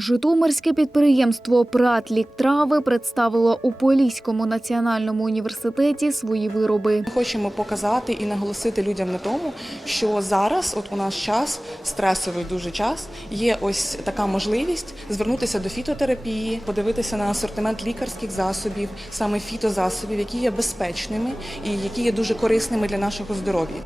Житомирське підприємство «Пратліктрави» представило у Поліському національному університеті свої вироби. Ми хочемо показати і наголосити людям на тому, що зараз, от у нас час, стресовий дуже час, є ось така можливість звернутися до фітотерапії, подивитися на асортимент лікарських засобів, саме фітозасобів, які є безпечними і які є дуже корисними для нашого здоров'я.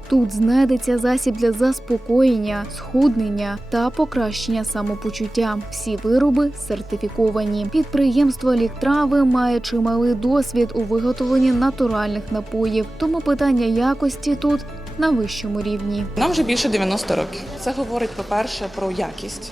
Тут знайдеться засіб для заспокоєння, схуднення та покращення самопочуття. Всі вироби сертифіковані. Підприємство «Ліктрави» має чималий досвід у виготовленні натуральних напоїв, тому питання якості тут на вищому рівні. Нам вже більше 90 років. Це говорить, по-перше, про якість,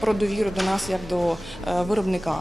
про довіру до нас як до е, виробника.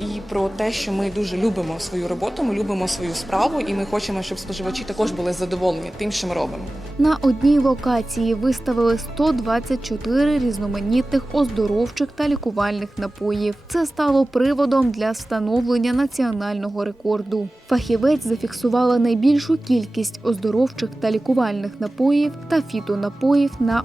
І про те, що ми дуже любимо свою роботу, ми любимо свою справу, і ми хочемо, щоб споживачі також були задоволені тим, що ми робимо. На одній локації виставили 124 різноманітних оздоровчих та лікувальних напоїв. Це стало приводом для встановлення національного рекорду. Фахівець зафіксувала найбільшу кількість оздоровчих та лікувальних напоїв та фітонапоїв на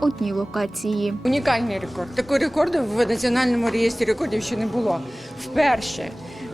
одній локації. Унікальний рекорд. Такого рекорду в національному реєстрі рекордів ще не було. Вперше.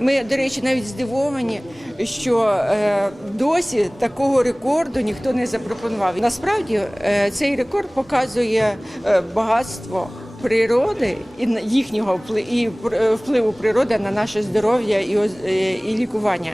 Ми, до речі, навіть здивовані, що е, досі такого рекорду ніхто не запропонував. Насправді е, цей рекорд показує е, багатство природи і їхнього і впливу природи на наше здоров'я і лікування.